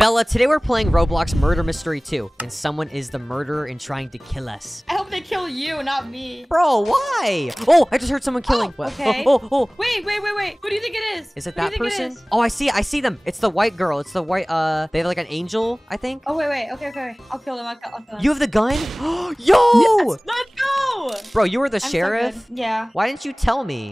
Bella, today we're playing Roblox Murder Mystery 2, and someone is the murderer and trying to kill us. I hope they kill you, not me. Bro, why? Oh, I just heard someone killing. Oh, okay. Oh, oh, oh. Wait, wait, wait, wait. Who do you think it is? Is it Who that person? is? Oh, I see. I see them. It's the white girl. It's the white. Uh, they have like an angel, I think. Oh wait, wait. Okay, okay. I'll kill them. I'll kill, I'll kill them. You have the gun? Yo, Let's go. bro, you were the I'm sheriff. good. yeah. Why didn't you tell me?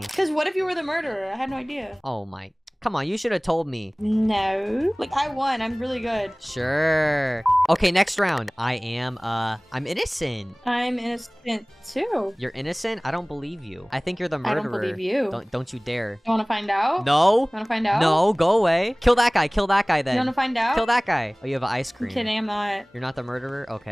Because what if you were the murderer? I had no idea. Oh my. Come on, you should have told me. No. Like I won. I'm really good. Sure. Okay, next round. I am, uh, I'm innocent. I'm innocent too. You're innocent? I don't believe you. I think you're the murderer. I don't believe you. Don't, don't you dare. You want to find out? No. You want to find out? No, go away. Kill that guy. Kill that guy then. You want to find out? Kill that guy. Oh, you have ice I'm cream. kidding. I'm not. You're not the murderer? Okay.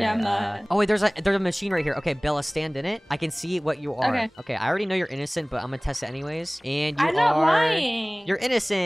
Yeah, I'm uh, not. Oh, wait, there's a there's a machine right here. Okay, Bella, stand in it. I can see what you are. Okay. Okay, I already know you're innocent, but I'm gonna test it anyways. And you I'm are not lying. You're innocent.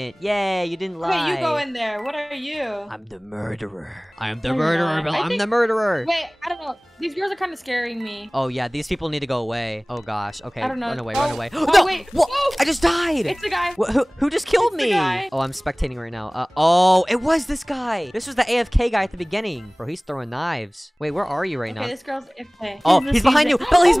Yay, you didn't lie. Wait, you go in there. What are you? I'm the murderer. I am the No, you're murderer, not. Bella. I I'm think- the murderer. Wait, I don't know. These girls are kind of scaring me. Oh yeah, these people need to go away. Oh gosh. Okay, I don't know. run away, Oh, run away. oh, no! wait. What? Oh! I just died. It's a guy. Wh- who, who just killed It's me? Oh, I'm spectating right now. Uh, oh, it was this guy. This was the AFK guy at the beginning. Bro, he's throwing knives. Wait, where are you right Okay, now? this girl's okay. Oh, he's behind you. it. Bella, he's Oh,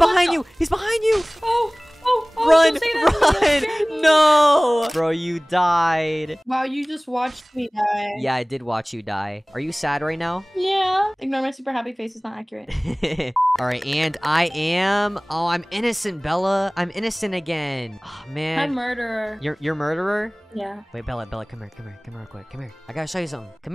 behind you. He's behind you. Oh, oh, oh! run, don't say that to me, you'll scare run. No. Bro, you died. Wow, you just watched me die. Yeah, I did watch you die. Are you sad right now? Yeah. Ignore my super happy face. It's not accurate. All right, and I am. Oh, I'm innocent, Bella. I'm innocent again. Oh, man. I'm murderer. You're you're murderer? Yeah. Wait, Bella, Bella, come here, come here, come here real quick. Come here. I gotta show you something. Come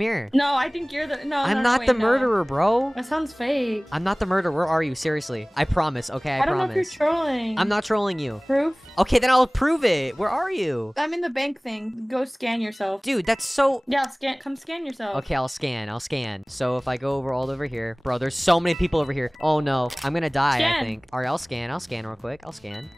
here. No, I think you're the. No, I'm no, no, not wait, the no. murderer, bro. That sounds fake. I'm not the murderer. Where are you? Seriously. I promise, okay? I, I, don't know if promise. you're trolling. I'm not trolling you. Proof? Okay, then I'll prove it. Where are you? I'm in the bank thing. Go scan yourself. Dude, that's so... Yeah, scan. Come scan yourself. Okay, I'll scan. I'll scan. So if I go over all over here... Bro, there's so many people over here. Oh, no. I'm gonna die, I think. All right, I'll scan. I'll scan real quick. I'll scan.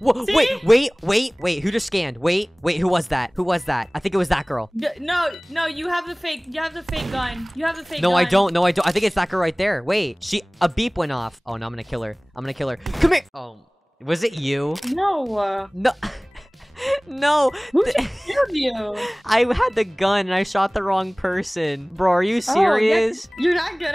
Whoa, See? wait, wait, wait, wait. Who just scanned? Wait, wait, who was that? Who was that? I think it was that girl. No, no, you have the fake. You have the fake gun. You have the fake gun. No, gun. I don't. No, I don't. I think it's that girl right there. Wait, she... A beep went off. Oh, no, I'm gonna kill her. I'm gonna kill her. Come here! Oh, was it you? No. Uh, No. no. who killed you? I had the gun and I shot the wrong person. Bro, are you serious? Oh, serious? You're not good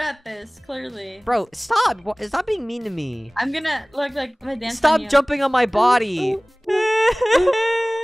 at this, clearly. Bro, stop. Stop being mean to me. I'm gonna look like gonna dance. Stop on jumping on my body.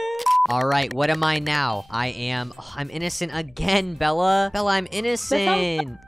ooh, All right, what am I now? I am. oh, I'm innocent again, Bella. Bella, I'm innocent.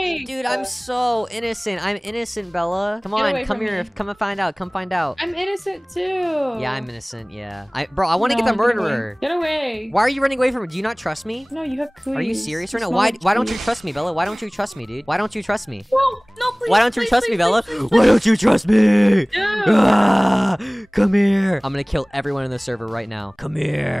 Dude, I'm so innocent. I'm innocent, Bella. Come Get on, come here. me. Come and find out. Come find out. I'm innocent too. Yeah, I'm innocent. Yeah. I, bro, I want to No, get the murderer. Get away. Why are you running away from me? Do you not trust me? No, you have cooties. Are you serious right now? Why? Why don't you trust me, Bella? Why don't you trust me, dude? Why don't you trust me? No, no, please. Why don't you please, trust me, please, Bella? please, please, Why don't you trust me? Dude. Ah, come here. I'm gonna kill everyone in the server right now. Come here.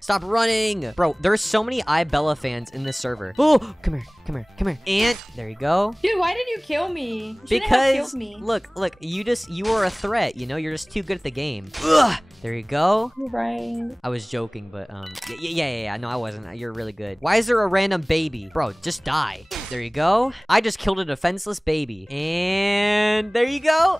Stop running. Bro, there's so many iBella fans in this server. Oh, come here. Come here. Come here. And there you go. Dude, why did you kill me? You shouldn't have Because killed me. look, look, you just you were a threat, you know? You're just too good at the game. Ugh. There you go. Right. I was joking, but um yeah, yeah, yeah, yeah, yeah. No, I wasn't. You're really good. Why is there a random baby? Bro, just die. There you go. I just killed a defenseless baby. And there you go.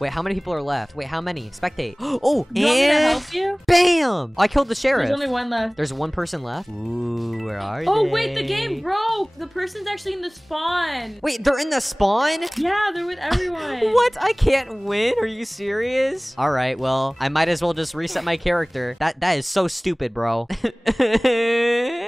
Wait, how many people are left? Wait, how many? Spectate. Oh, You want me to and help you? bam! I killed the sheriff. There's only one left. There's one person left. Ooh, where are Oh they? wait, the game broke. The person's actually in the spawn. Wait, they're in the spawn? Yeah, they're with everyone. What? I can't win? Are you serious? All right, well, I might as well just reset my character. That that is so stupid, bro.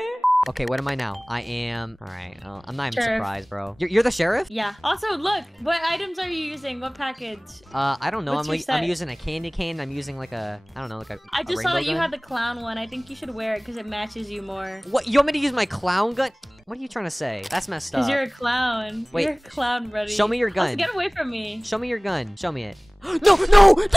okay, what am I now? I am. All right, well, I'm not even Sheriff. surprised, bro. You're, you're the sheriff? Yeah. Also, look. What items are you using? What package? Uh, I don't know. What's I'm like, I'm using a candy cane. I'm using like a, I don't know, like a. I a just saw rainbow that you had the clown one. I think you should wear it because it matches you more. What? You want me to use my clown gun? What are you trying to say? That's messed up. Because you're a clown. Wait. You're a clown, buddy. Show me your Also, gun. get away from me. Show me your gun. Show me it. no, no, no!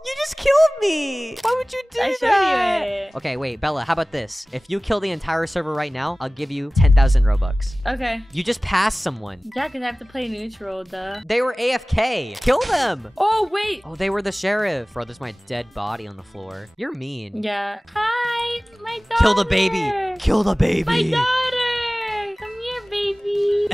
What? You just killed me! Why would you do I showed that? you it. Okay, wait, Bella, how about this? If you kill the entire server right now, I'll give you 10,000 Robux. Okay. You just passed someone. Yeah, because I have to play neutral, duh. They were AFK. Kill them! Oh, wait. Oh, they were the sheriff. Bro, there's my dead body on the floor. You're mean. Yeah. Hi, my daughter. Kill the baby! Kill the baby! My daughter. Come here, baby.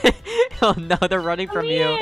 oh no, they're running Come from you.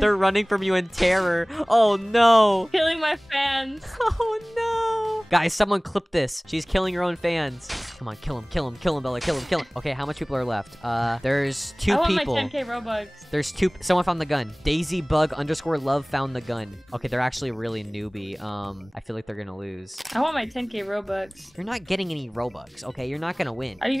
They're running from you in terror. Oh no. my fans. Oh no. Guys, someone clip this. She's killing her own fans. Come on, kill him, kill him, kill him, Bella, kill him, kill him. Okay, how much people are left? Uh, there's two I want people. my 10k Robux. There's two. Someone found the gun. Daisy Bug underscore Love found the gun. Okay, they're actually really newbie. Um, I feel like they're gonna lose. I want my 10k Robux. You're not getting any Robux. Okay, you're not gonna win. Are you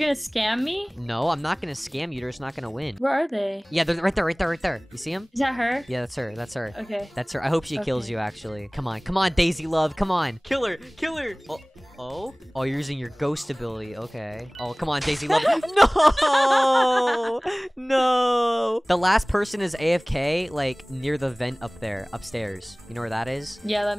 gonna scam me? No, I'm not gonna scam you. You're just not gonna win. Where are they? Yeah, they're right there, right there, right there. You see him? Is that her? Yeah, that's her. That's her. Okay. That's her. I hope she kills you, actually. Come on. Come on, Daisy Love. Come on. Kill her. Kill her. Oh. Oh? Oh, you're using your ghost ability. Okay. Oh, come on, Daisy Love. no! No! The last person is AFK, like, near the vent up there, upstairs. You know where that is? Yeah, that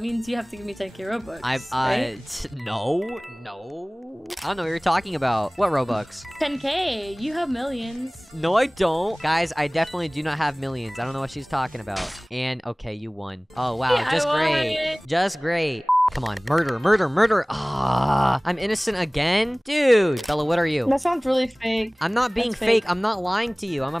means you have to give me 10k Robux. I, right? uh, t- no. No. I don't know what you're talking about. What Robux? 10k. You have millions. No, I don't. Guys, I definitely do not have millions. I don't know what she's talking about. And, okay, you won. Oh, wow. Yeah, I just great. Just great. Come on. Murder, murder, murder. Ah, I'm innocent again? Dude. Bella, what are you? That sounds really fake. I'm not being fake. fake. I'm not lying to you. I'm a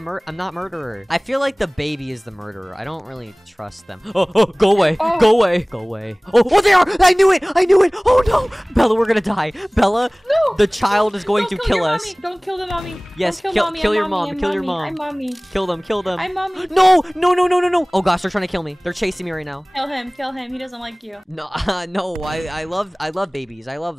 mur- I'm not murderer. I feel like the baby is the murderer. I don't really trust them. Oh, oh go away. Oh. Go away. Go away. Oh, oh, they are. I knew it. I knew it. Oh no. Bella, we're gonna die. Bella, No! the child is going Don't to kill kill us. mommy. Don't kill the mommy. Yes, Don't kill- mommy. kill your mommy. mom, I'm kill your mom. I'm mommy. Kill them. Kill them. I'm mommy. No, no, no, no, no, no. Oh gosh, they're trying to kill me. They're chasing me right now. Kill him. Kill him. He doesn't like you. No, uh, no, I, I love, I love babies. I love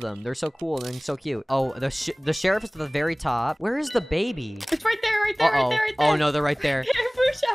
them. They're so cool and so cute. Oh, the sh the sheriff is at the very top. Where is the baby? It's right there. Right there. Uh-oh. Right there. Right oh, there. Oh no, they're right there. Here,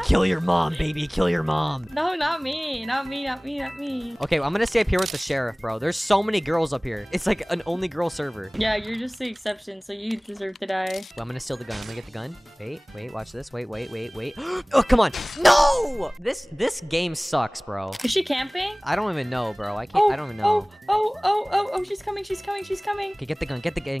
Kill your mom, baby. Kill your mom. No, not me. Not me. Not me. Not me. Okay, I'm gonna stay up here with the sheriff, bro. There's so many girls up here. It's like an only girl server. Yeah, you're just the exception, so you deserve to die. Well, I'm gonna steal the gun. I'm gonna get the gun. Wait, wait, watch this. Wait, wait, wait, wait. oh, come on. No! This this game sucks, bro. Is she camping? I don't even know, bro. I can't. Oh, I don't even know. Oh, oh, oh, oh, oh, she's coming, she's coming, she's coming. Okay, get the gun. Get the gun.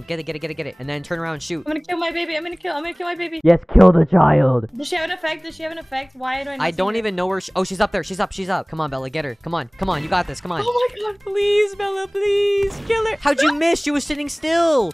Get it. Get it. Get it. Get it. And then turn around and shoot. I'm gonna kill my baby. I'm gonna kill. I'm gonna kill my baby. Yes, kill the child. Does she have an effect? Does she have an effect? Why do I? Not I don't her? even know where she. Oh, she's up there. She's up. She's up. Come on, Bella. Get her. Come on. Come on. You got this. Come on. Oh my god! Please, Bella. Please kill her. How'd you ah! miss? She was sitting still.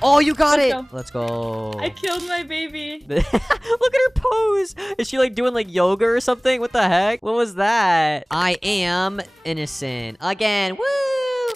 Oh, you got Let's it. go. Let's go. I killed my baby. Look at her pose. Is she like doing like yoga or something? What the heck? What was that? I am innocent again. Woo!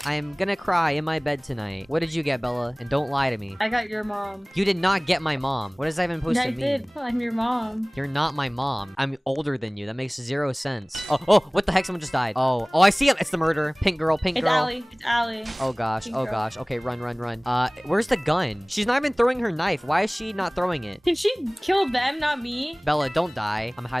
I am gonna cry in my bed tonight. What did you get, Bella? And don't lie to me. I got your mom. You did not get my mom. What does that even supposed Yeah, to I mean? did. I'm your mom. You're not my mom. I'm older than you. That makes zero sense. Oh, oh, what the heck? Someone just died. Oh, oh, I see him. It's the murderer. Pink girl, pink It's girl. Allie. It's Allie. Oh gosh, Pink oh girl. gosh. Okay, run, run, run. Uh, where's the gun? She's not even throwing her knife. Why is she not throwing it? Did she kill them, not me? Bella, don't die. I'm gonna hide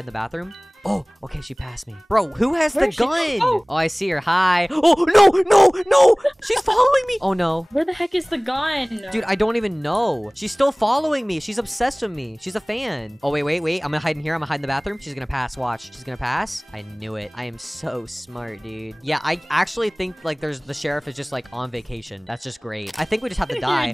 in the bathroom. Oh, okay, she passed me. Bro, who has Where the gun? Oh. oh. I see her. Hi. Oh, no, no, no. She's following me. Oh, no. Where the heck is the gun? Dude, I don't even know. She's still following me. She's obsessed with me. She's a fan. Oh, wait, wait, wait. I'm gonna hide in here. I'm gonna hide in the bathroom. She's gonna pass. Watch. She's gonna pass. I knew it. I am so smart, dude. Yeah, I actually think, like, there's the sheriff is just, like, on vacation. That's just great. I think we just have to die.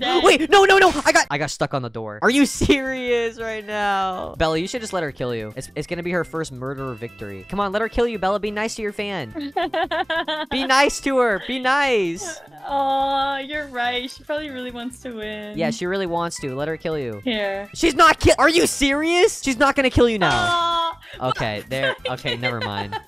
Wait, no, no, no. I got I got stuck on the door. Are you serious right now? Bella, you should just let her kill you. It's, it's gonna be her first murderer victory. Come on, let her kill you, Bella. Be nice to your fan. Be nice to her. Be nice. Oh, you're right. She probably really wants to win. Yeah, she really wants to. Let her kill you. Here. She's not kill- Are you serious? She's not gonna kill you now. Oh, Okay, there. Okay, never mind.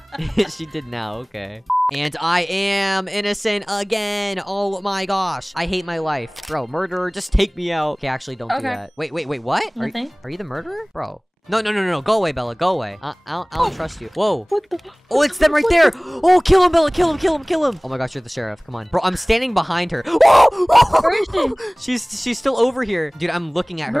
she did now, okay. And I am innocent again. Oh my gosh. I hate my life. Bro, murderer, just take me out. Okay, actually, don't do Okay. that. Wait, wait, wait, what? Are, Nothing. are you the murderer? Bro. No, no, no, no, no. Go away, Bella. Go away. I, I, don't, I don't trust you. Whoa. What the? Oh, it's them right there. Oh, kill him, Bella. Kill him, kill him, kill him. Oh my gosh, you're the sheriff. Come on. Bro, I'm standing behind her. Where is she? She's she's still over here. Dude, I'm looking at her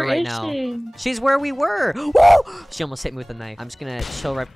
Where right is now. she? She's where we were. Woo! She almost hit me with a knife. I'm just gonna chill right.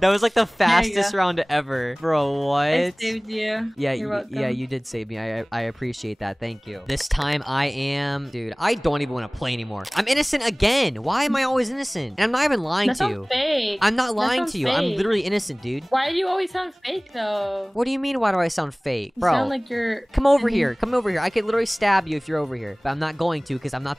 That was like the you fastest round ever, bro. What? I saved you. Yeah, You're y- yeah, you did save me. I I appreciate that. Thank you. This time I am, dude. I don't even want to play anymore. I'm innocent again. Why am I always innocent? And I'm not even lying That to you. fake. I'm not lying to you. I'm literally innocent, dude. Why do you always sound fake though? What do you mean? Why do I sound fake, You bro? sound like you're. Come over here. Come over here. I could literally stab you if you're over here, but I'm not going to because I'm not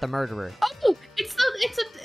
the murderer. Oh,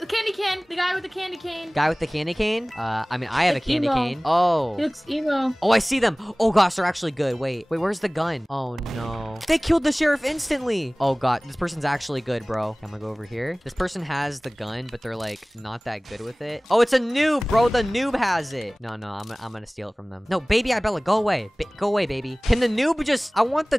the it's a the candy cane. The guy with the candy cane. Guy with the candy cane? Uh, I mean, I have a candy emo. cane. He Oh. looks emo. Oh, I see them. Oh, gosh, they're actually good. Wait, wait, where's the gun? Oh, no. They killed the sheriff instantly. Oh, God, this person's actually good, bro. I'm gonna go over here. This person has the gun, but they're, like, not that good with it. Oh, it's a noob, bro. The noob has it. No, no, I'm, gonna- I'm gonna steal it from them. No, baby Ibella, go away. Ba go away, baby. Can the noob just... I want the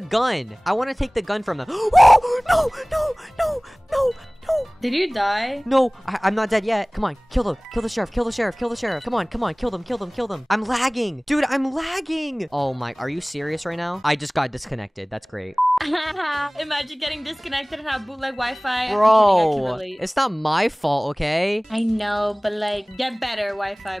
gun. I want to take the gun from them. Oh, no, no, no, no, no. Did you die? No, I I'm not dead yet. Come on, kill them. Kill the sheriff. Kill the sheriff. Kill the sheriff. Come on, come on. Kill them. Kill them. Kill them. I'm lagging. Dude, I'm lagging. Oh my, are you serious right now? I just got disconnected. That's great. Imagine getting disconnected and have bootleg Wi-Fi. I'm kidding, I can Bro, it's not my fault, okay? I know, but like, get better Wi-Fi,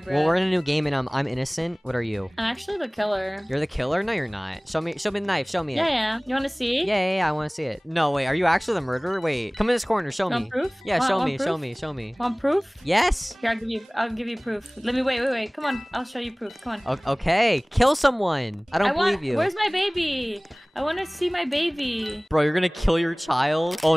bro. Well, we're in a new game and I'm, I'm innocent. What are you? I'm actually the killer. You're the killer? No, you're not. Show me, show me the knife. Show me Yeah, it. yeah. You want to see? Yeah, yeah, yeah, I want to see it. No, wait, are you actually the murderer? Wait, come in this corner. Show Want me. proof? Yeah, Want- show want me, show me, show me. Want proof? Yes? Here, I'll give you. I'll give you proof. Let me wait, wait, wait. Come on, I'll show you proof. Come on. O- okay, kill someone. I don't I believe want, you. Where's my baby? I want to see my baby. Bro, you're gonna kill your child? Oh,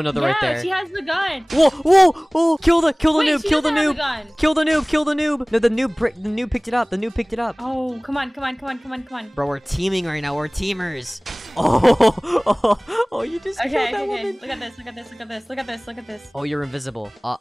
no, they're yeah, right there. she has the gun. Whoa, whoa, whoa! Kill the, kill the Wait, noob, kill the noob, gun. kill the noob, kill the noob. No, the noob, the noob picked it up. The noob picked it up. Oh, come on, come on, come on, come on, come on. Bro, we're teaming right now. We're teamers. Oh, oh, oh, you just Okay, killed okay, that okay. woman. Look at this, look at this, look at this, look at this, look at this. Oh, you're invisible. Uh,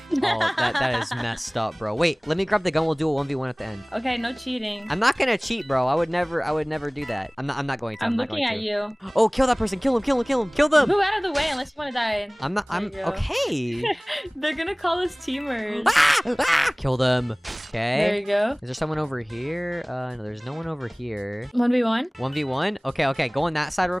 oh, that, that is messed up, bro. Wait, let me grab the gun. We'll do a 1v1 at the end. Okay, no cheating. I'm not gonna cheat, bro. I would never, I would never do that. I'm not, I'm not going to. I'm, I'm looking at to. you. Oh, kill that person. Kill him, kill him, kill him. Kill them. Move out of the way unless you want to die. I'm not, There I'm, okay. They're gonna call us teamers. ah, ah, kill them. There you go. Is there someone over here? Uh, no, there's no one over here. 1v1? 1v1? Okay, okay, go on that side real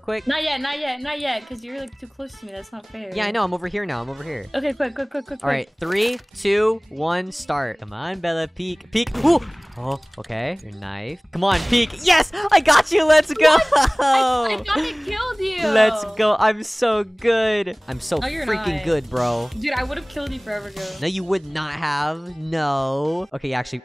quick. Not yet, not yet, not yet, because you're like too close to me. That's not fair. Yeah, I know, I'm over here now, I'm over here. Okay, quick, quick, quick, quick. Alright, three, two, one, start. Come on, Bella, peek, peek. Ooh! Oh, okay, your knife. Come on, peek. Yes! I got you, let's go! I thought it killed you. Let's go, I'm so good. I'm so No, freaking not. good, bro. Dude, I would have killed you forever ago. No, you would not have. No. Okay, actually,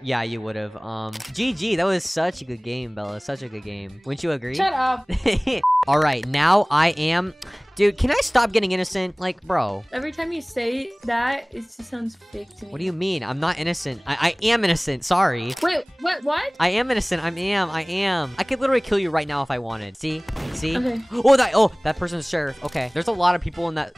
yeah, you would have. Um, GG. That was such a good game, Bella. Such a good game. Wouldn't you agree? Shut up. All right, now I am. Dude, can I stop getting innocent? Like, bro, Every time you say that, it just sounds fake to me. what do you mean? I'm not innocent. I, I am innocent. Sorry. Wait, what? What? I am innocent. I am. I am. I could literally kill you right now if I wanted. See? See? Okay. Oh, that. Oh, that person's sheriff. Okay. There's a lot of people in that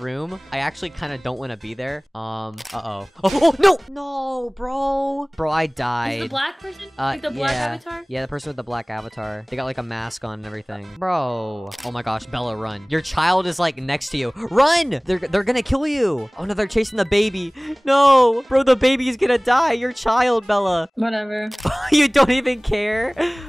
room. I actually kind of don't want to be there. Um. Uh oh. Oh. No. No, bro. Bro, I Is the died. black person? Uh, like the black yeah. avatar? Yeah, the person with the black avatar. They got like a mask on and everything. Bro. Oh my gosh, Bella, run. Your child is like next to you. Run! They're they're gonna kill you. Oh no, they're chasing the baby. No, bro, the baby's gonna die. Your child, Bella. Whatever. you don't even care.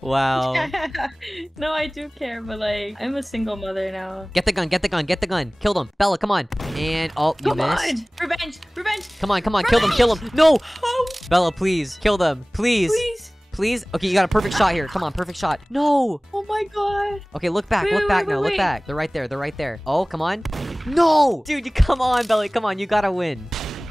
Wow. no, I do care, but like, I'm a single mother now. Get the gun, get the gun, get the gun. Kill them. Bella, come on. And oh, you Come missed. on! Revenge! Revenge! Come on, come on, kill them, kill them. No! Oh, Bella, please. Kill them. Please. please! Please. Okay, you got a perfect shot here. Come on, perfect shot. No! Oh my god! Okay, look back, Wait, look wait, back wait, now, look back. They're right there, they're right there. Oh, come on. No! Dude, you come on, Belly, come on, you gotta win.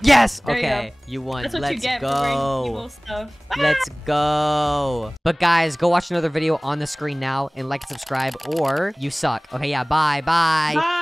Yes! There you okay, you, won. That's what Let's you get go. stuff. Ah! Let's go. But guys, go watch another video on the screen now and like and subscribe or you suck. Okay, yeah, bye, bye. Bye!